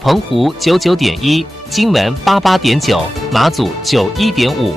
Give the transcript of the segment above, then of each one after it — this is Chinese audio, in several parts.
澎湖九九点一，金门八八点九，马祖九一点五。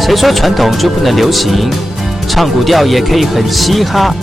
谁说传统就不能流行，唱古调也可以很嘻哈。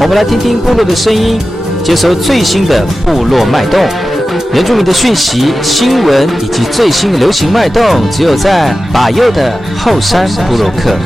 我们来听听部落的声音，接收最新的部落脉动、原住民的讯息、新闻以及最新的流行脉动，只有在把右的后山部落克。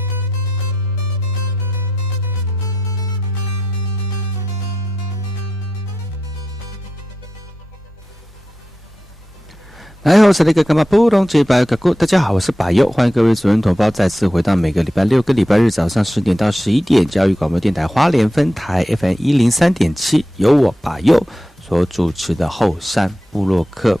大家好，我是百佑，欢迎各位主人同胞再次回到每个礼拜六跟礼拜日早上十点到十一点，教育广播电台花莲分台 FM 一零三点七，由我百佑所主持的后山部落客。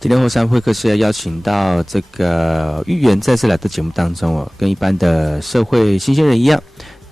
今天后山会客是要邀请到这个玉元再次来到节目当中哦，跟一般的社会新鲜人一样。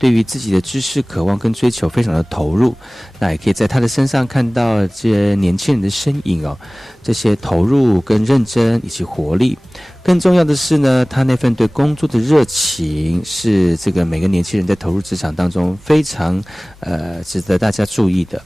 对于自己的知识渴望跟追求非常的投入，那也可以在他的身上看到这些年轻人的身影哦，这些投入跟认真以及活力。更重要的是呢，他那份对工作的热情是这个每个年轻人在投入职场当中非常呃值得大家注意的。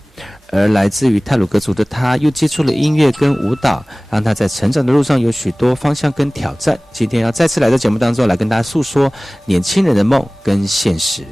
而来自于泰鲁格族的他，又接触了音乐跟舞蹈，让他在成长的路上有许多方向跟挑战。今天要再次来到节目当中来跟大家诉说年轻人的梦跟现实。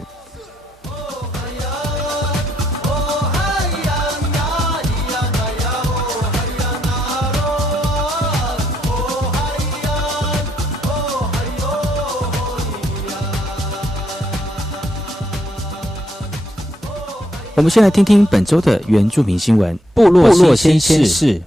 我们先来听听本周的原住民新闻。部落落先事。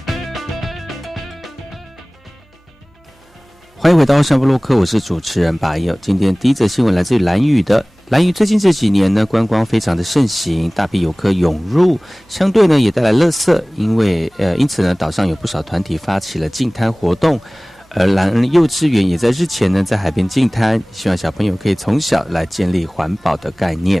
欢迎回到山部洛克，我是主持人巴友。今天第一则新闻来自于蓝雨的。兰屿最近这几年呢，观光非常的盛行，大批游客涌入，相对呢也带来乐色，因为呃，因此呢，岛上有不少团体发起了净滩活动，而兰恩幼稚园也在日前呢在海边净滩，希望小朋友可以从小来建立环保的概念。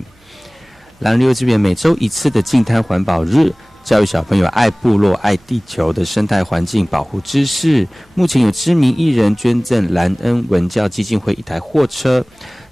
兰恩幼稚园每周一次的净滩环保日，教育小朋友爱部落、爱地球的生态环境保护知识。目前有知名艺人捐赠兰恩文教基金会一台货车。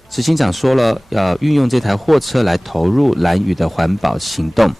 执行长说了，要运用这台货车来投入蓝屿的环保行动，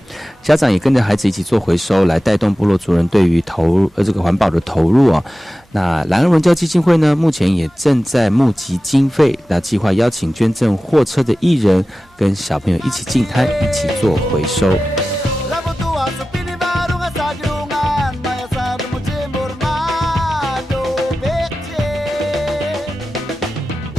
家长也跟着孩子一起做回收，来带动部落族人对于投呃这个环保的投入啊。那蓝恩文教基金会呢，目前也正在募集经费，那计划邀请捐赠货车的艺人跟小朋友一起进摊，一起做回收。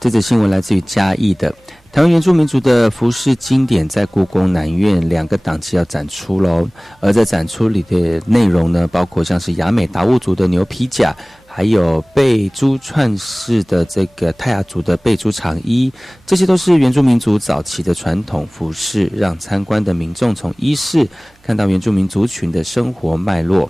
这则新闻来自于嘉义的台湾原住民族的服饰经典，在故宫南院两个档期要展出喽。而在展出里的内容呢，包括像是雅美达悟族的牛皮甲，还有贝珠串饰的这个泰雅族的贝珠长衣，这些都是原住民族早期的传统服饰，让参观的民众从衣饰看到原住民族群的生活脉络。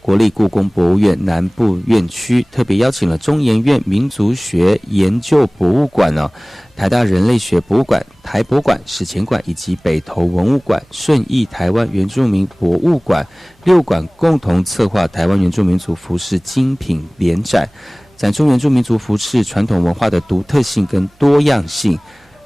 国立故宫博物院南部院区特别邀请了中研院民族学研究博物馆呢、台大人类学博物馆、台博馆、史前馆以及北投文物馆、顺义台湾原住民博物馆六馆共同策划台湾原住民族服饰精品联展，展出原住民族服饰传统文化的独特性跟多样性。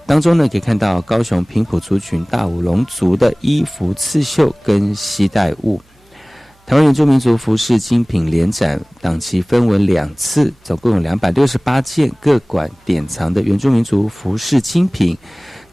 当中呢，可以看到高雄平埔族群大武龙族的衣服、刺绣跟系带物。台湾原住民族服饰精品联展档期分为两次，总共有两百六十八件各馆典藏的原住民族服饰精品。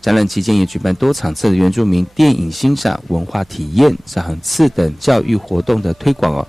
展览期间也举办多场次的原住民电影欣赏、文化体验、赏次等教育活动的推广哦。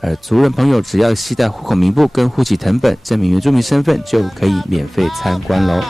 而族人朋友只要携带户口名簿跟户籍成本证明原住民身份，就可以免费参观喽。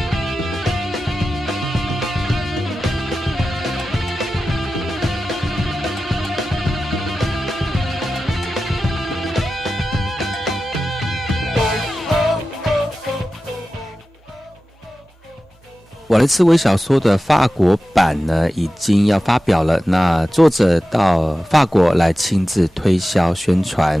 瓦雷茨维小说的法国版呢，已经要发表了。那作者到法国来亲自推销宣传。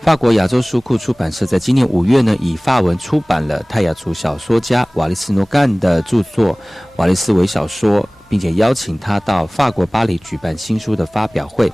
法国亚洲书库出版社在今年五月呢，以法文出版了泰雅族小说家瓦利斯诺干的著作《瓦利斯维小说》，并且邀请他到法国巴黎举办新书的发表会，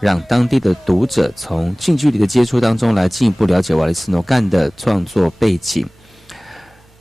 让当地的读者从近距离的接触当中来进一步了解瓦利斯诺干的创作背景。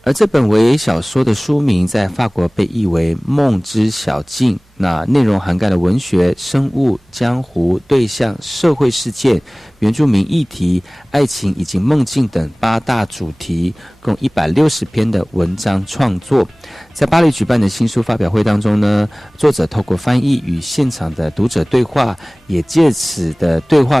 而这本微小说的书名在法国被译为《梦之小径》，那内容涵盖了文学、生物、江湖、对象、社会事件、原住民议题、爱情以及梦境等八大主题，共一百六十篇的文章创作。在巴黎举办的新书发表会当中呢，作者透过翻译与现场的读者对话，也借此的对话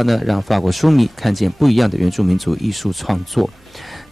呢，让法国书迷看见不一样的原住民族艺术创作。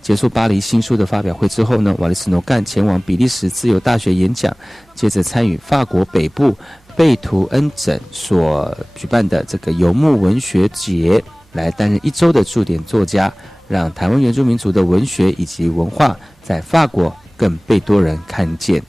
结束巴黎新书的发表会之后呢，瓦利斯诺干前往比利时自由大学演讲，接着参与法国北部贝图恩镇所举办的这个游牧文学节，来担任一周的驻点作家，让台湾原住民族的文学以及文化在法国更被多人看见。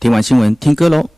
听完新闻，听歌喽。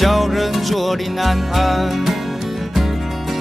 叫人坐立难安。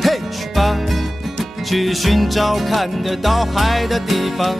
嘿，去吧，去寻找看得到海的地方，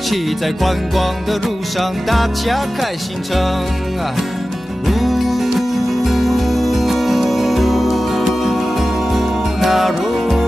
骑在宽广的路上，大家开心唱啊。呜，那如。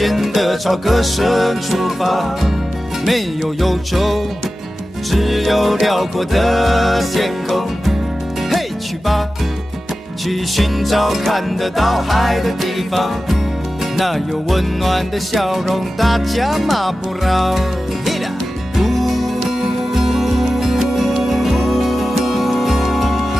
悠闲的朝歌声出发，没有忧愁，只有辽阔的天空。嘿，去吧，去寻找看得到海的地方，那有温暖的笑容，大家马不绕。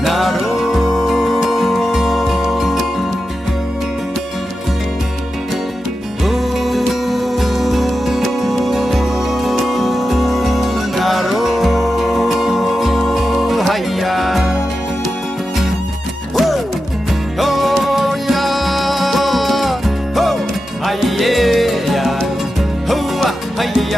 那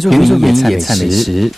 住民野菜美食，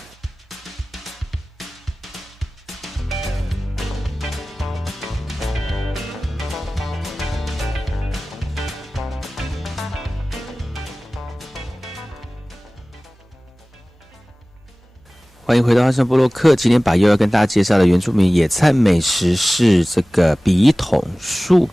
欢迎回到阿生波洛克。今天把又要跟大家介绍的原住民野菜美食是这个笔筒树。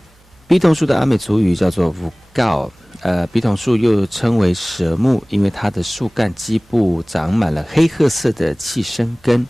笔筒树的阿美族语叫做五告。呃，笔筒树又称为蛇木，因为它的树干基部长满了黑褐色的气生根，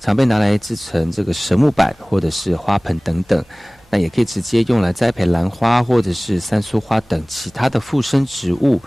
常被拿来制成这个蛇木板或者是花盆等等。那也可以直接用来栽培兰花或者是三苏花等其他的附生植物。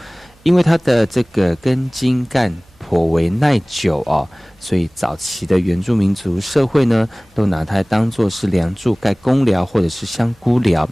因为它的这个根茎干颇为耐久哦，所以早期的原住民族社会呢，都拿它当做是梁柱盖公寮或者是香菇寮，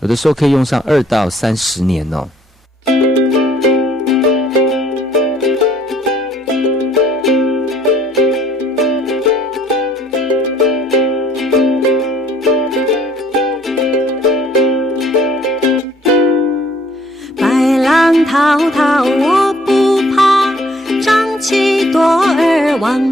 有的时候可以用上二到三十年哦。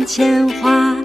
钱花，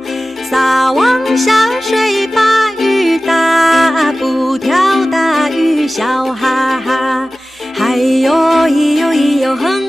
撒网下水把鱼打，不挑大鱼笑哈哈。嗨哟咿哟咿哟哼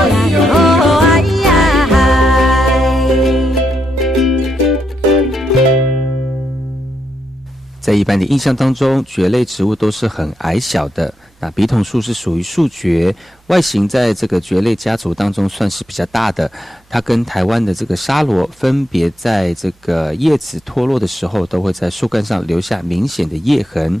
象当中，蕨类植物都是很矮小的。那笔筒树是属于树蕨，外形在这个蕨类家族当中算是比较大的。它跟台湾的这个沙罗分别在这个叶子脱落的时候，都会在树干上留下明显的叶痕，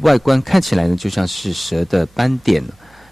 外观看起来呢就像是蛇的斑点。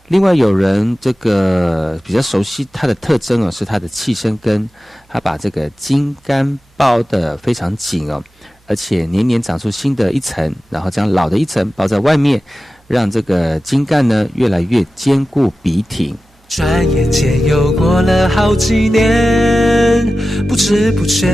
另外有人这个比较熟悉它的特征哦，是它的气生根，它把这个茎干包得非常紧哦，而且年年长出新的一层，然后将老的一层包在外面。让这个茎干呢越来越坚固笔挺。转眼间又过了好几年，不知不觉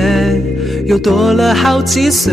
又多了好几岁。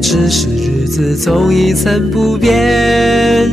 只是日子总一成不变，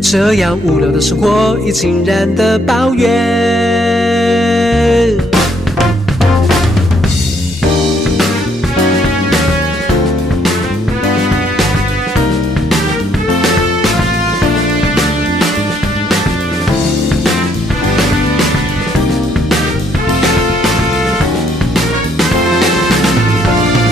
这样无聊的生活已经然的抱怨。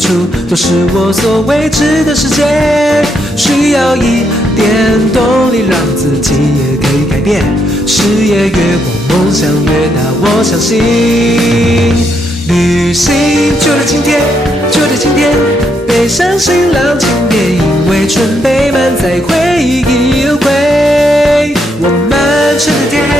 处都是我所未知的世界。需要一点动力，让自己也可以改变。事业越广，梦想越大，我相信。旅行就在今天，就在今天。背上行囊，请别因为准备满载，回忆又回。我们趁着天黑，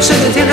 趁着天黑。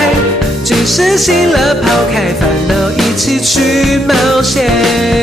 即使醒了，抛开烦恼，一起去冒险。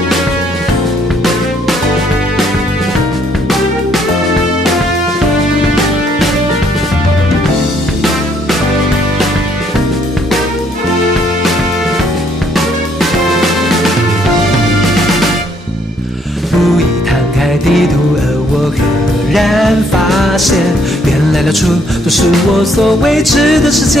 处都是我所未知的世界。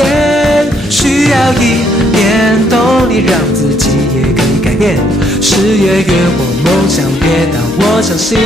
需要一点动力，让自己也可以改变。视野越广，梦想越大，我相信。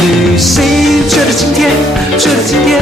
旅行就在今天，就在今天，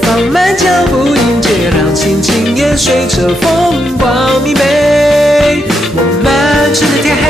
放慢脚步迎接，让心情也随着风光明媚。我们趁着天黑，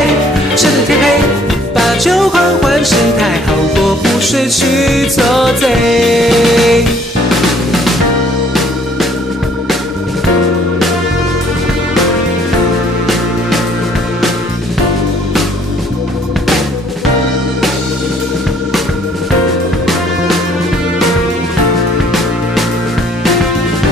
趁着天黑。把酒狂欢失态，好过不睡去作贼。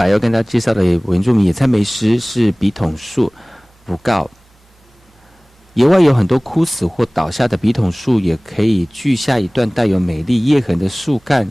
今天百要跟大家介绍的原住民野餐美食是笔筒树。不告。野外有很多枯死或倒下的笔筒树，也可以锯下一段带有美丽叶痕的树干，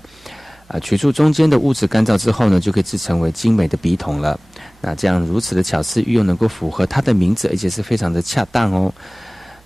啊，取出中间的物质，干燥之后呢，就可以制成为精美的笔筒了。那这样如此的巧思运用，能够符合它的名字，而且是非常的恰当哦。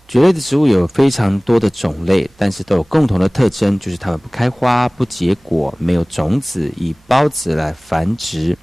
蕨类的植物有非常多的种类，但是都有共同的特征，就是它们不开花、不结果、没有种子，以孢子来繁殖。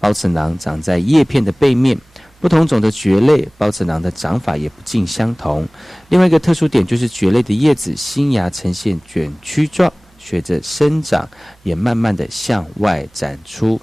孢子囊长在叶片的背面，不同种的蕨类孢子囊的长法也不尽相同。另外一个特殊点就是蕨类的叶子新芽呈现卷曲状，随着生长也慢慢的向外展出。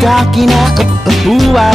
大きな不安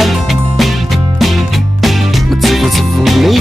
つぶつぶに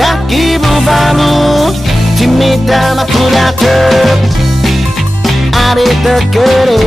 灯がありや受けてななtemani itu Udah tenana ukana kayaan Bai nama pudatep Bai de aria Ari tekere Shikutaki buvalu Timida na pudatep Ari tekere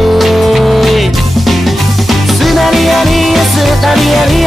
Senari-ari, senari-ari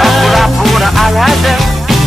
Pura-pura ada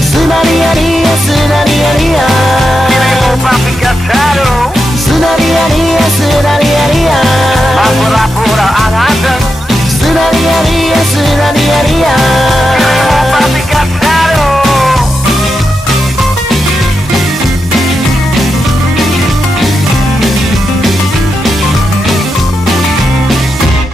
Senari-ari, senari-ari Dirimu papi kacaro Senari-ari, senari-ari Pura-pura ada Senari-ari, senari-ari Dirimu papi kacaro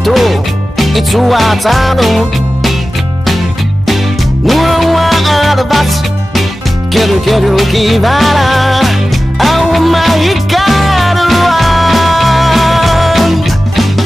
to it's what i know no what all about get a get it Bai out i want my car alone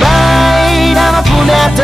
gaina to not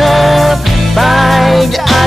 by the i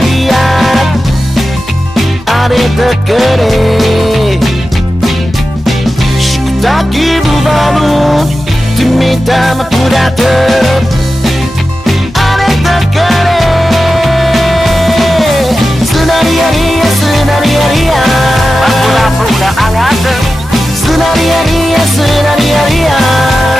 haría?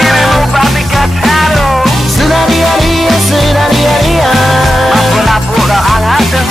Queremos fabricar charo. Sonaría, haría. Por la puta al hacer.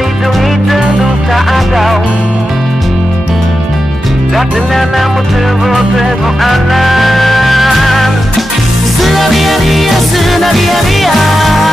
hitung-hitung dosa kau Dan dengan nama terbu-terbu alam Senaria dia, senaria dia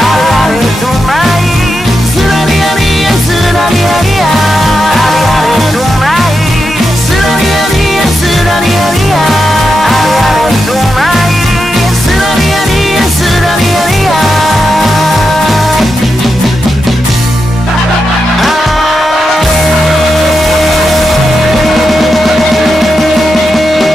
Allah itu mah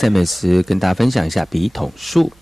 菜美食跟大家分享一下笔筒树。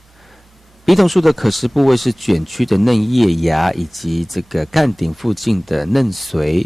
笔筒树的可食部位是卷曲的嫩叶芽以及这个干顶附近的嫩髓。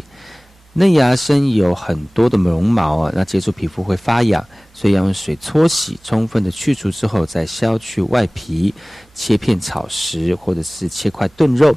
嫩芽生有很多的绒毛啊，那接触皮肤会发痒，所以要用水搓洗，充分的去除之后，再削去外皮，切片炒食，或者是切块炖肉，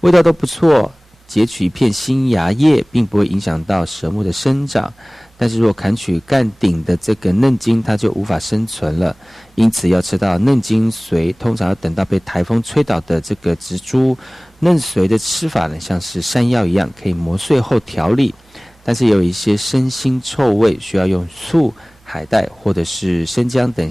味道都不错。截取一片新芽叶，并不会影响到蛇木的生长。但是如果砍取干顶的这个嫩茎，它就无法生存了。因此，要吃到嫩茎髓，通常要等到被台风吹倒的这个植株。嫩髓的吃法呢，像是山药一样，可以磨碎后调理，但是有一些生腥臭味，需要用醋、海带或者是生姜等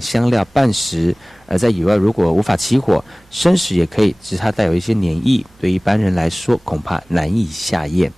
香料拌食。而在野外，如果无法起火，生食也可以，只是它带有一些黏液，对一般人来说恐怕难以下咽。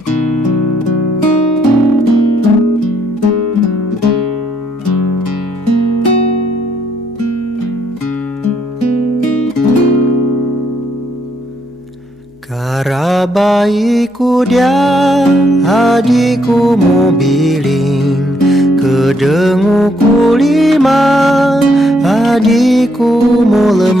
dia adikku mobiling Kedengu kulima adikku molemus.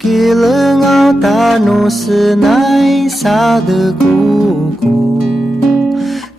Kilengau tanu senai sadekuku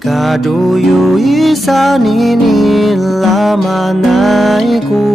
Kaduyu isanini lama naiku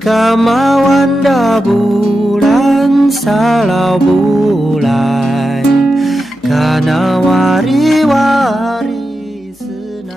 Kamawan dabu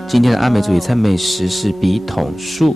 今天的阿美族语赞美食是笔筒树。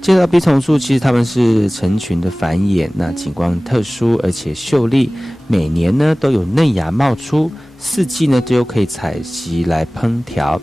介绍笔筒树，其实它们是成群的繁衍，那景观特殊而且秀丽，每年呢都有嫩芽冒出，四季呢都有可以采集来烹调。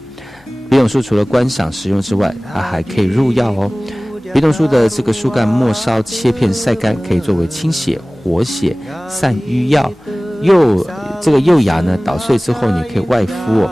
笔筒树除了观赏食用之外，它还可以入药哦。笔筒树的这个树干末梢切片晒干，可以作为清血、活血、散瘀药。幼这个幼芽呢捣碎之后，你可以外敷。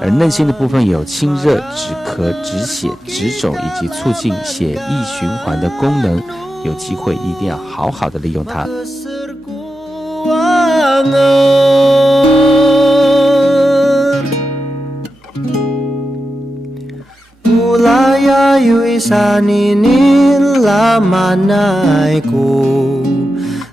而嫩心的部分有清热、止咳、止血、止肿以及促进血液循环的功能。有机会一定要好好的利用它。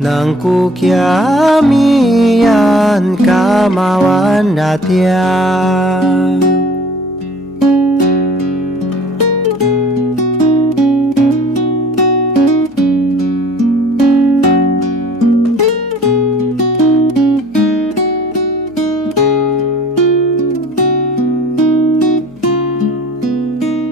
Ulaya yui saninin lamanaiku Nangku kiamian kamawan datia《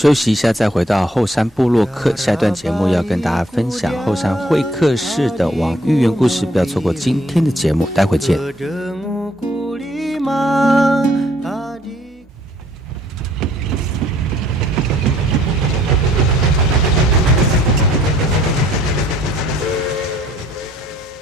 休息一下，再回到后山部落客。下一段节目要跟大家分享后山会客室的王玉元故事，不要错过今天的节目，待会见。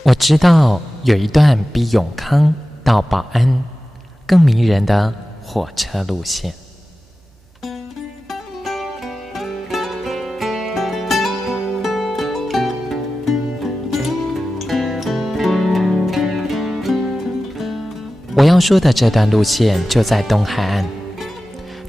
我知道有一段比永康到保安更迷人的火车路线。说的这段路线就在东海岸，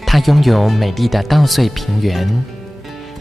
它拥有美丽的稻穗平原，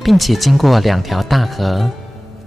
并且经过两条大河，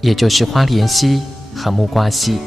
也就是花莲溪和木瓜溪。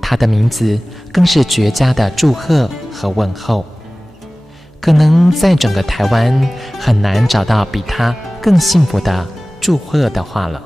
它的名字更是绝佳的祝贺和问候，可能在整个台湾很难找到比它更幸福的祝贺的话了。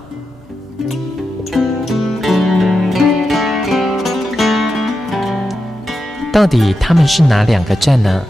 到底他们是哪两个镇呢？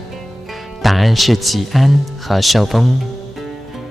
答案是吉安和寿丰。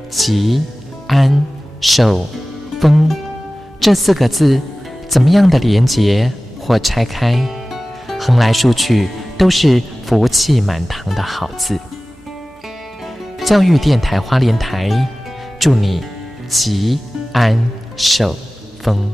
吉安寿丰这四个字，怎么样的连结或拆开，横来竖去都是福气满堂的好字。教育电台花莲台，祝你吉安寿丰。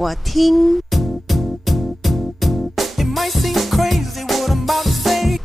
我听，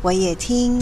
我也听，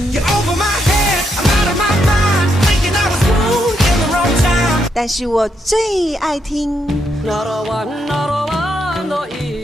但是我最爱听。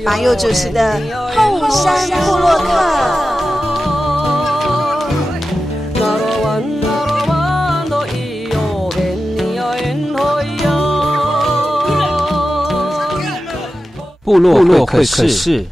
马佑主持的《后山部落客》。部落会客室。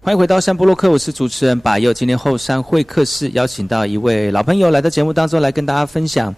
欢迎回到山部落客，我是主持人把佑。今天后山会客室邀请到一位老朋友来到节目当中来跟大家分享。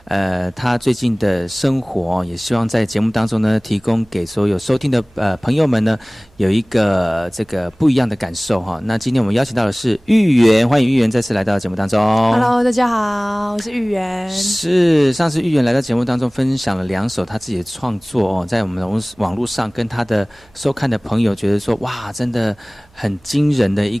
呃，他最近的生活，也希望在节目当中呢，提供给所有收听的呃朋友们呢，有一个这个不一样的感受哈。那今天我们邀请到的是玉圆，欢迎玉圆再次来到节目当中。Hello，大家好，我是玉圆。是上次玉圆来到节目当中分享了两首他自己的创作哦，在我们网网络上跟他的收看的朋友觉得说，哇，真的很惊人的一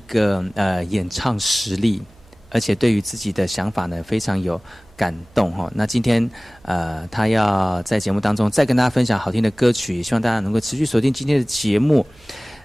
个呃演唱实力，而且对于自己的想法呢非常有感动哈、哦。那今天呃他要在节目当中再跟大家分享好听的歌曲，也希望大家能够持续锁定今天的节目。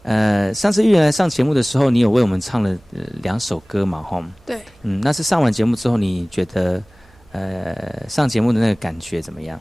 呃，上次玉圆来上节目的时候，你有为我们唱了、呃、两首歌嘛？哈，对，嗯，那是上完节目之后，你觉得呃上节目的那个感觉怎么样？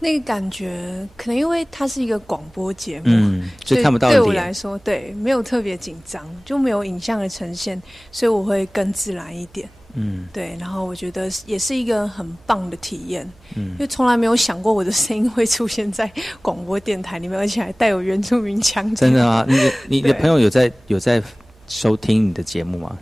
那个感觉可能因为它是一个广播节目，就看不到对我来说，对没有特别紧张，就没有影像的呈现，所以我会更自然一点。嗯对，然后我觉得也是一个很棒的体验，嗯因为从来没有想过我的声音会出现在广播电台里面，而且还带有原住民腔。真的啊，你的你的朋友有在有在收听你的节目吗？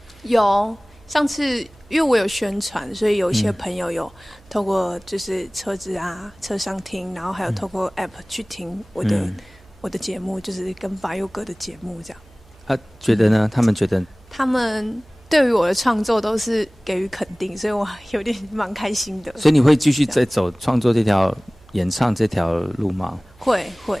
有上次因为我有宣传，所以有一些嗯朋友有透过就是车子啊车上听，然后还有透过 App 去听我的、嗯我的节目，就是跟巴佑哥的节目这样。他觉得呢？他们觉得他们对于我的创作都是给予肯定，所以我有点蛮开心的。所以你会继续在走创作这条演唱这条路吗？会会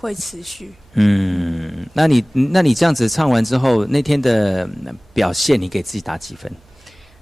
会持续。嗯，那你那你这样子唱完之后，那天的嗯表现，你给自己打几分？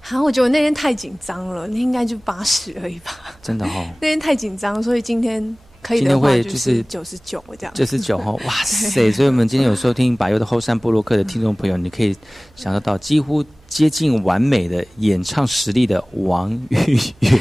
好，我觉得我那天太紧张了，那应该就八十而已吧。真的哦，那天太紧张，所以今天可以今天的话就会就是是九十九这样。九十九哦，哇塞！所以我们今天有收听百优的后山部落客的听众朋友，你可以享受到几乎接近完美的演唱实力的王玉圆。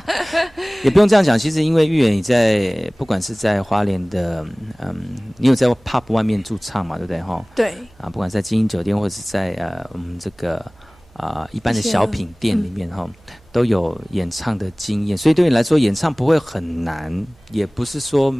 也不用这样讲，其实因为玉圆你在不管是在花莲的，嗯，你有在 pub 外面驻唱嘛，对不对哈？对啊，不管在精英酒店或者是在呃我们这个啊、一般的小品店里面哈、都有演唱的经验，所以对你来说演唱不会很难，也不是说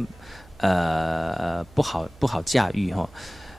呃不好不好驾驭哈。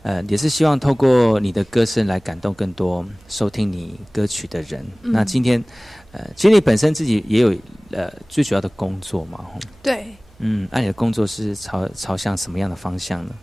呃，也是希望透过你的歌声来感动更多收听你歌曲的人。嗯。那今天，呃，其实你本身自己也有呃最主要的工作嘛，吼对，嗯，那、你的工作是朝朝向什么样的方向呢？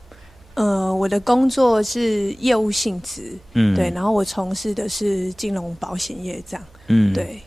呃，我的工作是业务性质，嗯。对，然后我从事的是金融保险业，这样，嗯，对，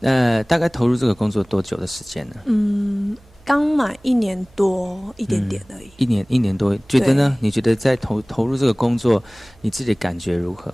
呃，大概投入这个工作多久的时间呢？嗯，刚满一年多一点点而已。一年一年多，觉得呢？你觉得在投投入这个工作，你自己感觉如何？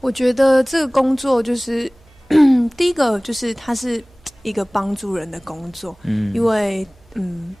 我觉得这个工作就是 第一个，就是它是一个帮助人的工作，嗯因为嗯，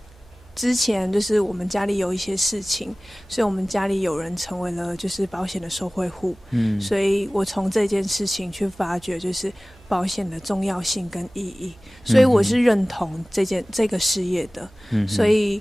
之前就是我们家里有一些事情，所以我们家里有人成为了就是保险的受惠户，嗯。所以我从这件事情去发掘就是保险的重要性跟意义，所以我是认同这件这个事业的，嗯所以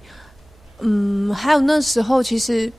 嗯，还有那时候其实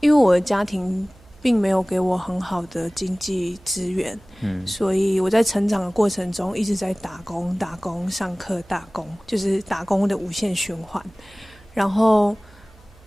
因为我的家庭并没有给我很好的经济资源，嗯。所以我在成长的过程中一直在打工、打工、上课、打工，就是打工的无限循环。然后，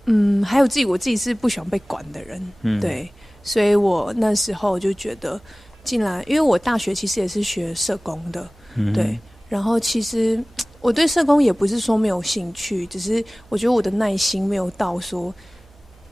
嗯，还有自己，我自己是不喜欢被管的人，嗯对，所以我那时候就觉得，进来，因为我大学其实也是学社工的，嗯对，然后其实我对社工也不是说没有兴趣，只是我觉得我的耐心没有到说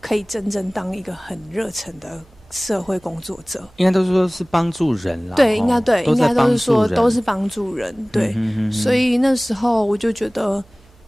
可以真正当一个很热忱的社会工作者。应该都是说是帮助人啦。对，哦应该对，应该都是说都是帮助人，对。嗯哼哼哼所以那时候我就觉得，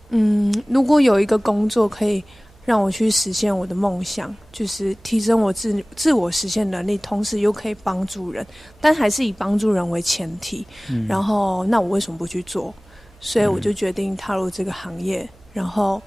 嗯，如果有一个工作可以让我去实现我的梦想，就是提升我自自我实现能力，同时又可以帮助人，但还是以帮助人为前提。嗯然后，那我为什么不去做？所以我就决定踏入这个行业。然后，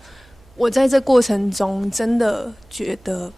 我在这过程中真的觉得，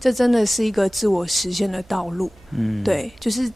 这真的是一个自我实现的道路。嗯对，就是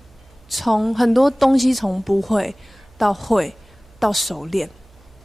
从很多东西从不会到会到熟练。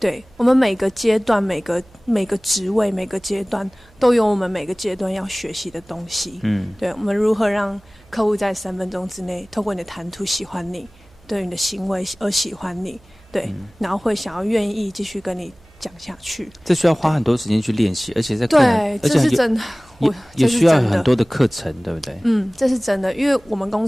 对我们每个阶段、每个每个职位、每个阶段都有我们每个阶段要学习的东西。嗯对我们如何让客户在三分钟之内透过你的谈吐喜欢你，对你的行为而喜欢你，对，嗯然后会想要愿意继续跟你讲下去。这需要花很多时间去练习，而且在对，这是真的，也我也需要很多的课程，对不对？嗯，这是真的，因为我们公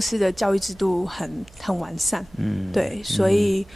司的教育制度很很完善，嗯，对，所以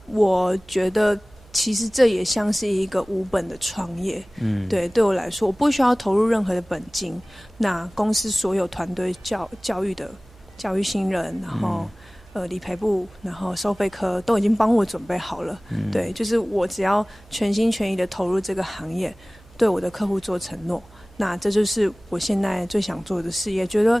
我觉得其实这也像是一个无本的创业。嗯，对，对我来说，我不需要投入任何的本金。那公司所有团队教教育的教育新人，然后、呃理赔部，然后收费科都已经帮我准备好了。嗯对，就是我只要全心全意的投入这个行业，对我的客户做承诺。那这就是我现在最想做的事业。觉得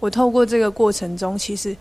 我透过这个过程中，其实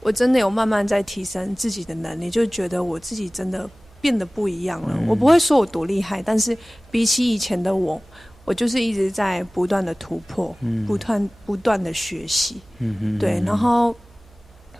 我真的有慢慢在提升自己的能力，就觉得我自己真的变得不一样了。嗯我不会说我多厉害，但是比起以前的我，我就是一直在不断的突破，嗯不断不断的学习。嗯嗯，对，嗯然后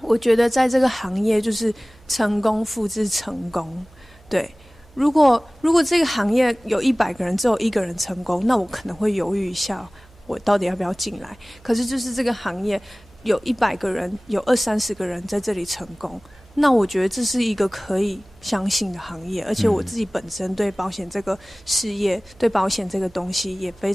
我觉得在这个行业就是成功复制成功。对，如果如果这个行业有一百个人，只有一个人成功，那我可能会犹豫一下，我到底要不要进来。可是就是这个行业有一百个人，有二三十个人在这里成功。那我觉得这是一个可以相信的行业，而且我自己本身对保险这个事业、对保险这个东西也非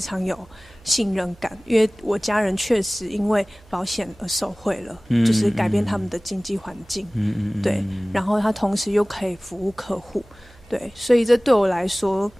常有信任感，因为我家人确实因为保险而受惠了，嗯就是改变他们的经济环境。嗯嗯嗯，对，然后他同时又可以服务客户，对，所以这对我来说，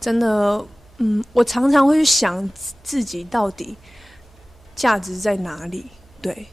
真的，嗯，我常常会去想自己到底价值在哪里，对，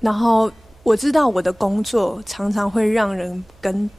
然后我知道我的工作常常会让人跟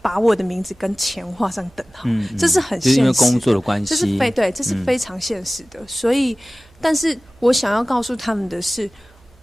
把我的名字跟钱画上等号，嗯，嗯这是很现实工作的关系，这是非对，这是嗯非常现实的。所以，但是我想要告诉他们的是，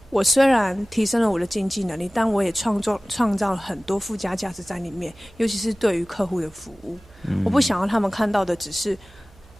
我虽然提升了我的经济能力，但我也创造创造了很多附加价值在里面，尤其是对于客户的服务。嗯我不想要他们看到的只是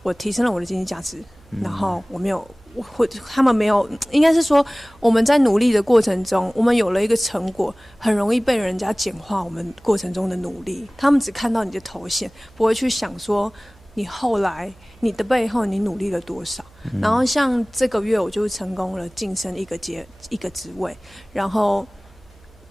我提升了我的经济价值，嗯然后我没有。我会他们没有，应该是说我们在努力的过程中，我们有了一个成果，很容易被人家简化我们过程中的努力。他们只看到你的头衔，不会去想说你后来你的背后你努力了多少。然后像这个月我就成功了晋升一个阶一个职位，然后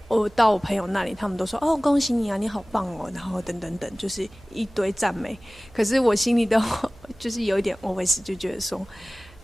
我到我朋友那里，他们都说哦恭喜你啊，你好棒哦，然后等等等，就是一堆赞美。可是我心里的 就是有一点 always 就觉得说，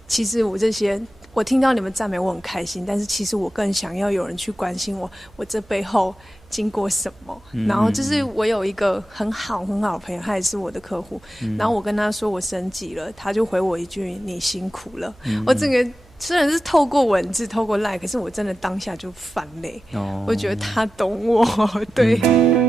其实我这些。我听到你们赞美我很开心，但是其实我更想要有人去关心我，我这背后经过什么。嗯然后就是我有一个很好很好的朋友，他也是我的客户，嗯然后我跟他说我升级了，他就回我一句你辛苦了。嗯我整个虽然是透过文字，透过 lie 可是我真的当下就翻泪。哦、我觉得他懂我，对。嗯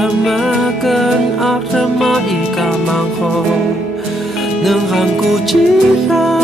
hamakan aku ika mangho. Nang hangku cira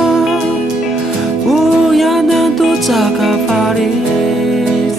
uyana tu caka paris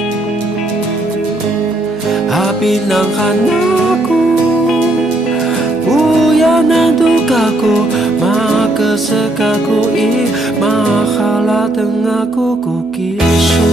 api nang hanaku uyana tu kaku. Maka sekaku i mahala tengahku kukisu.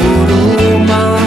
Rumah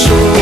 show.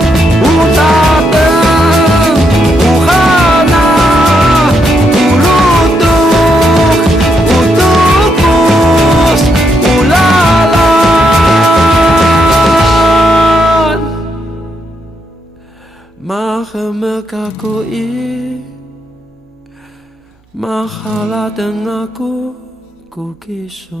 Gracias.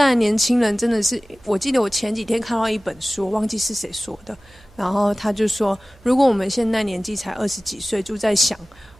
在的年轻人真的是，我记得我前几天看到一本书，忘记是谁说的，然后他就说，如果我们现在年纪才二十几岁，就在想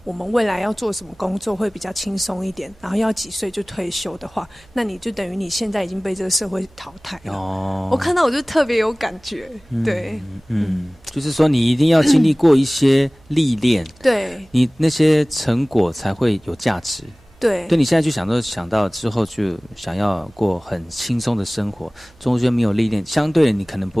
我们未来要做什么工作会比较轻松一点，然后要几岁就退休的话，那你就等于你现在已经被这个社会淘汰了。哦我看到我就特别有感觉，对嗯，就是说你一定要经历过一些历练，对你那些成果才会有价值。对。对你现在就想到想到之后就想要过很轻松的生活，中间没有历练，相对的你可能不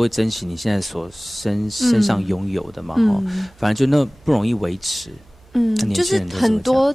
会珍惜你现在所身身上拥有的嘛，哦、嗯反正就那不容易维持。嗯就是很多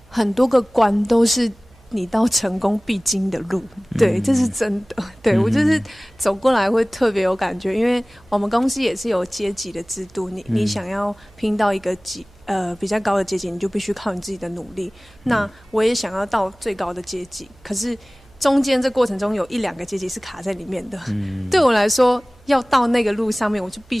很多个关都是你到成功必经的路，对，嗯这是真的。对我就是走过来会特别有感觉，因为我们公司也是有阶级的制度，你你嗯。想要拼到一个级呃比较高的阶级，你就必须靠你自己的努力。嗯那我也想要到最高的阶级，可是中间这过程中有一两个阶级是卡在里面的。嗯 对我来说，要到那个路上面，我就必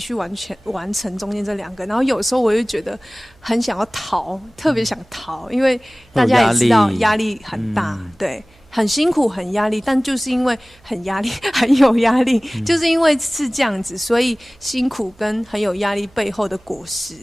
须完全完成中间这两个。然后有时候我又觉得很想要逃，特别想逃，因为大家也知道压力压力很大，嗯对，很辛苦，很压力。但就是因为很压力，很有压力，嗯就是因为是这样子，所以辛苦跟很有压力背后的果实，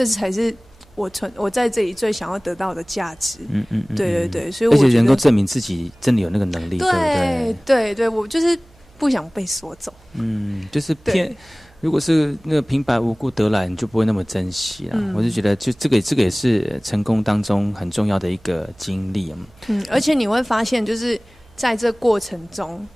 这才是我存我在这里最想要得到的价值。嗯嗯嗯，对对嗯对所以而且我觉得能够证明自己真的有那个能力，对不对对？我就是不想被锁走。嗯，就是偏。如果是那个平白无故得来，你就不会那么珍惜了。嗯我就觉得，就这个这个也是成功当中很重要的一个经历啊。嗯，而且你会发现，就是在这过程中，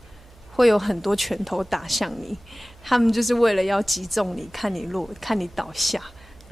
会有很多拳头打向你，他们就是为了要击中你，看你落，看你倒下。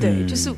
对，嗯就是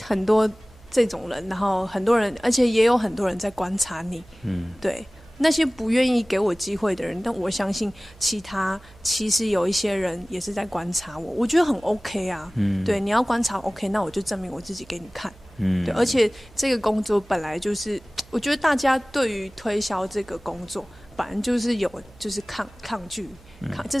很多这种人，然后很多人，而且也有很多人在观察你。嗯对，那些不愿意给我机会的人，但我相信其他其实有一些人也是在观察我，我觉得很 OK 啊。嗯对，你要观察 OK，那我就证明我自己给你看。嗯对，而且这个工作本来就是，我觉得大家对于推销这个工作，反正就是有就是抗抗拒，嗯抗，这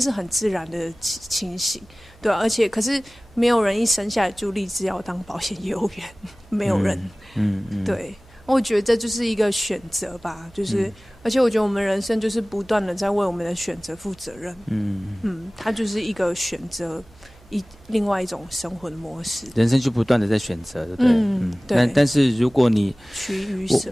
是很自然的情情形，对、啊、而且可是没有人一生下来就立志要当保险业务员，没有人。嗯嗯，对，我觉得这就是一个选择吧，就是，嗯而且我觉得我们人生就是不断的在为我们的选择负责任。嗯，嗯，它就是一个选择一另外一种生活的模式，人生就不断的在选择，对不对？嗯对但但是如果你取于舍。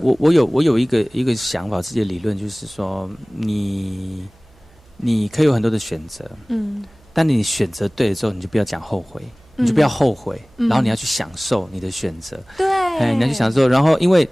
我我我有我有一个一个想法，自己的理论就是说，你你可以有很多的选择，嗯但你选择对了之后，你就不要讲后悔，嗯。你就不要后悔，嗯。然后你要去享受你的选择，对，哎，你要去享受，然后因为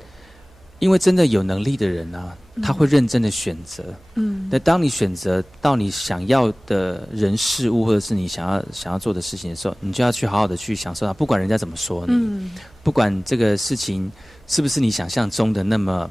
因为真的有能力的人啊，嗯。他会认真的选择。嗯。那当你选择到你想要的人事物，或者是你想要想要做的事情的时候，你就要去好好的去享受它，不管人家怎么说你，嗯。不管这个事情是不是你想象中的那么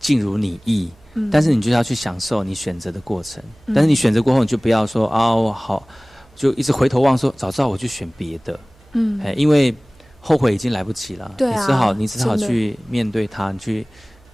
尽如你意，嗯。但是你就要去享受你选择的过程。嗯。但是你选择过后，你就不要说啊，我好，就一直回头望说，早知道我去选别的，嗯。哎，因为后悔已经来不及了。对啊你只好你只好去面对它，你去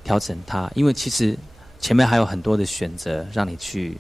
调整它，因为其实前面还有很多的选择让你去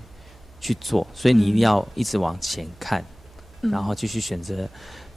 去做，所以你一定要一直往前看，嗯。然后继续选择。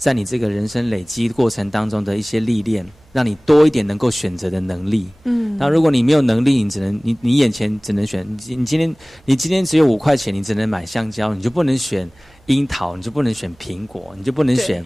在你这个人生累积过程当中的一些历练，让你多一点能够选择的能力。嗯那如果你没有能力，你只能你你眼前只能选你你今天你今天只有五块钱，你只能买香蕉，你就不能选樱桃，你就不能选苹果，你就不能选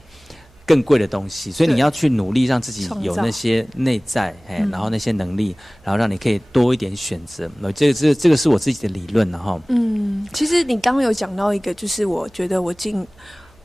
更贵的东西。所以你要去努力让自己有那些内在，哎，嗯然后那些能力，然后让你可以多一点选择。那这个这这个是我自己的理论，然后嗯，其实你刚刚有讲到一个，就是我觉得我进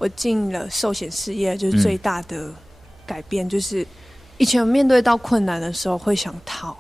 我进了寿险事业，就是最大的改变，就是以前面对到困难的时候会想逃，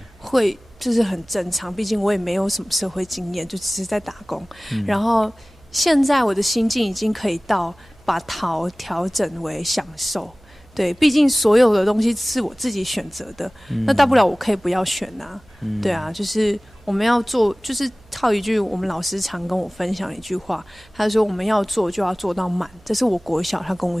会就是很正常，毕竟我也没有什么社会经验，就只是在打工。然后现在我的心境已经可以到把逃调整为享受。对，毕竟所有的东西是我自己选择的，那大不了我可以不要选啊。对啊，就是我们要做，就是套一句我们老师常跟我分享的一句话，他说我们要做就要做到满，这是我国小他跟我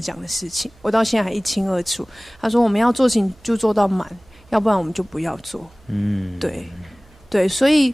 讲的事情，我到现在还一清二楚。他说我们要做事情就做到满，要不然我们就不要做。嗯，对，对，所以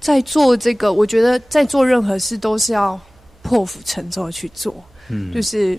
在做这个，我觉得在做任何事都是要破釜沉舟去做。嗯，就是。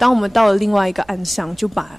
当我们到了另外一个岸上，就把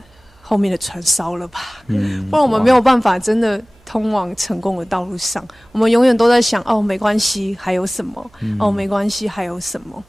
后面的船烧了吧，嗯，不然我们没有办法真的通往成功的道路上。我们永远都在想，哦，没关系，还有什么？哦，没关系，还有什么？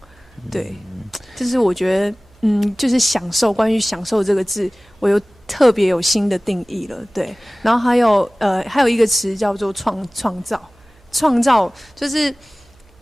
对，就是我觉得，嗯，就是享受。关于享受这个字，我又特别有新的定义了。对，然后还有呃，还有一个词叫做创创造，创造就是。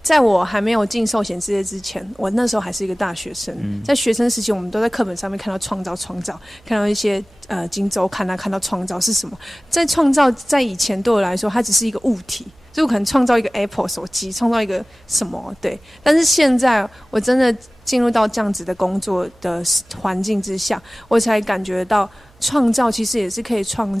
在我还没有进寿险事业之前，我那时候还是一个大学生。在学生时期，我们都在课本上面看到创造、创造，看到一些呃《金周刊》啊，看到创造是什么。在创造，在以前对我来说，它只是一个物体，就可能创造一个 Apple 手机，创造一个什么对。但是现在，我真的进入到这样子的工作的环境之下，我才感觉到创造其实也是可以创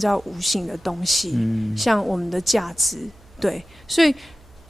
造无形的东西，像我们的价值。对，所以。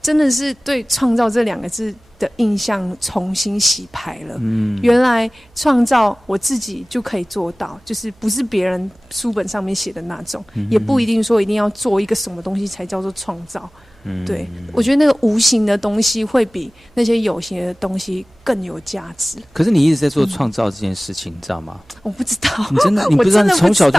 真的是对“创造”这两个字的印象重新洗牌了。嗯，原来创造我自己就可以做到，就是不是别人书本上面写的那种，也不一定说一定要做一个什么东西才叫做创造。嗯，对，我觉得那个无形的东西会比那些有形的东西更有价值。可是你一直在做创造这件事情，你知道吗？我不知道，你真的你不知道，你从小就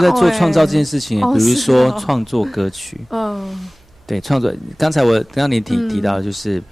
在做创造这件事情，比如说创作歌曲。嗯。对创作，刚才我刚刚你提提到，就是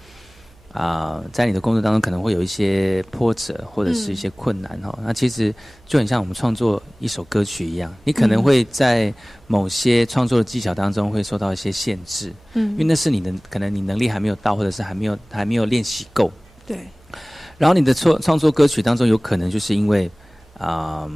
啊，在你的工作当中可能会有一些波折或者是一些困难哈。那其实就很像我们创作一首歌曲一样，你可能会在某些创作的技巧当中会受到一些限制，嗯，因为那是你的可能你能力还没有到，或者是还没有还没有练习够。对。然后你的创创作歌曲当中，有可能就是因为啊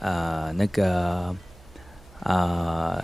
呃那个啊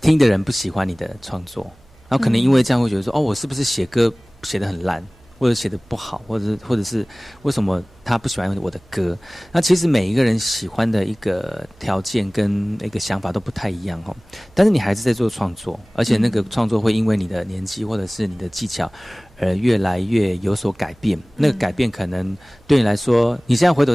听的人不喜欢你的创作。然后可能因为这样会觉得说，哦，我是不是写歌写的很烂，或者写的不好，或者是或者是为什么他不喜欢我的歌？那其实每一个人喜欢的一个条件跟一个想法都不太一样哦。但是你还是在做创作，而且那个创作会因为你的年纪或者是你的技巧，而越来越有所改变。那个改变可能对你来说，你现在回头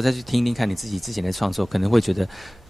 再去听听看你自己之前的创作，可能会觉得。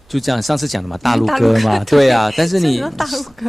就这样，上次讲的嘛，大陆歌嘛，对啊。但是你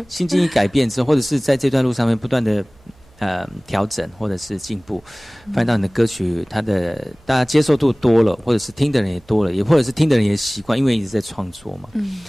心境一改变之后，或者是在这段路上面不断的呃调整，或者是进步，发现到你的歌曲它的大家接受度多了，或者是听的人也多了，也或者是听的人也习惯，因为一直在创作嘛。嗯。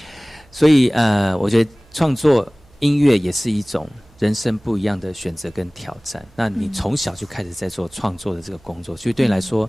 所以呃，我觉得创作音乐也是一种人生不一样的选择跟挑战。那你从小就开始在做创作的这个工作，所以对你来说。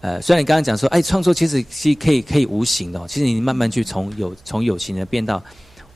呃，虽然你刚刚讲说，哎，创作其实是可以可以无形的，其实你慢慢去从有从有形的变到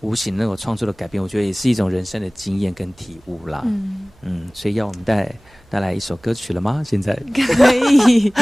无形那种创作的改变，我觉得也是一种人生的经验跟体悟啦。嗯嗯，所以要我们带带来一首歌曲了吗？现在可以。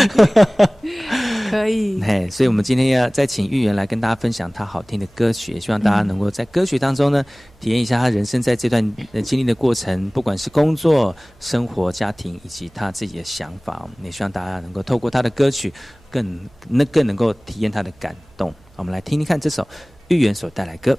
可以，嘿，所以我们今天要再请玉圆来跟大家分享他好听的歌曲，也希望大家能够在歌曲当中呢，体验一下他人生在这段经历的过程，不管是工作、生活、家庭以及他自己的想法，也希望大家能够透过他的歌曲，更那更能够体验他的感动。我们来听听看这首玉圆所带来歌。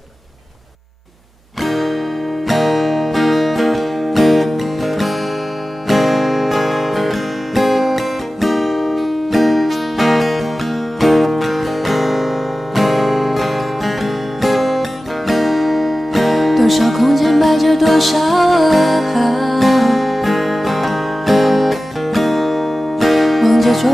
多少空间摆着多少噩耗。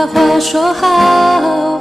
把话说好。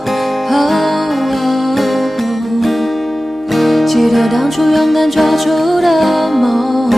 记得当初勇敢抓住的梦，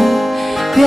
别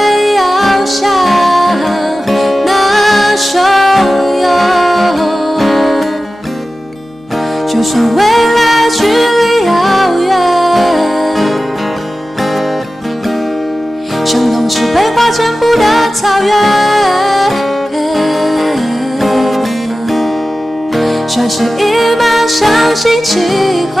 星期后，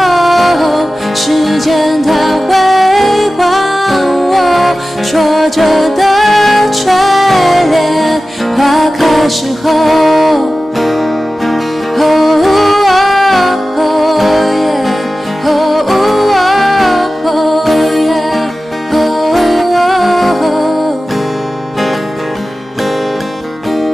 时间它会还我挫折的锤炼。花开时候，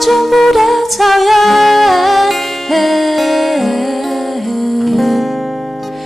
全部的草原。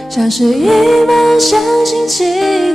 像是一门，相信气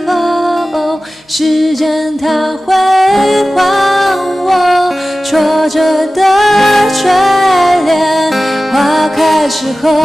候，时间它会还我挫折的眷恋。花开时候，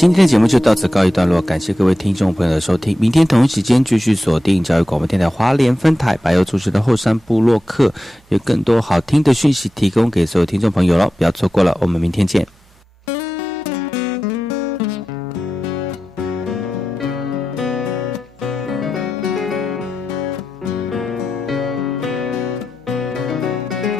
今天的节目就到此告一段落，感谢各位听众朋友的收听。明天同一时间继续锁定教育广播电台华联分台白油主持的后山部落客，有更多好听的讯息提供给所有听众朋友了，不要错过了。我们明天见。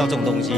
到这种东西，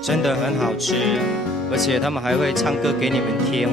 真的很好吃，而且他们还会唱歌给你们听。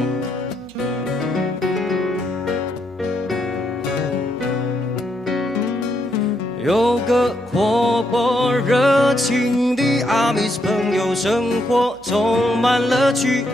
有个活泼热情的阿米斯朋友，生活充满乐趣，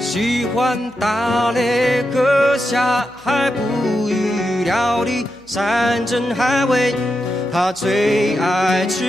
喜欢打猎、割下海捕鱼、料理山珍海味。他最爱吃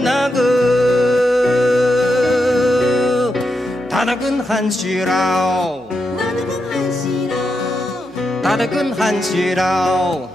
那个，他那根汉西佬，他的根汉西佬，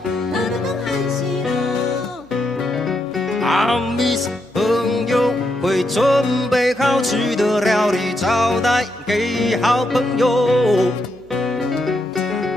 阿米斯朋友会准备好吃的料理招待给好朋友。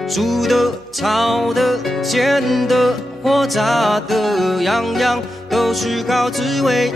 煮的、炒的、煎的、或炸的，样样都是好滋味。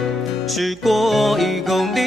吃过一口你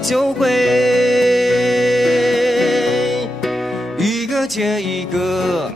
就会一个接一个，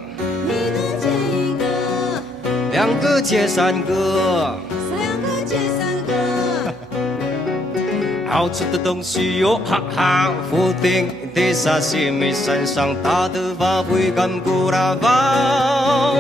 两个接三个。好吃的东西哟，哈哈！福鼎的沙西米山上大的发挥干古拉包，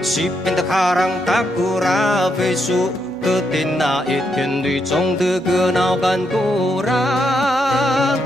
西边的哈朗达古拉飞树的天那一天绿种的格闹干古拉，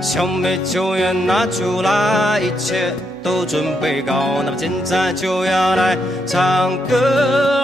小美酒也拿出来，一切都准备好，那么现在就要来唱歌，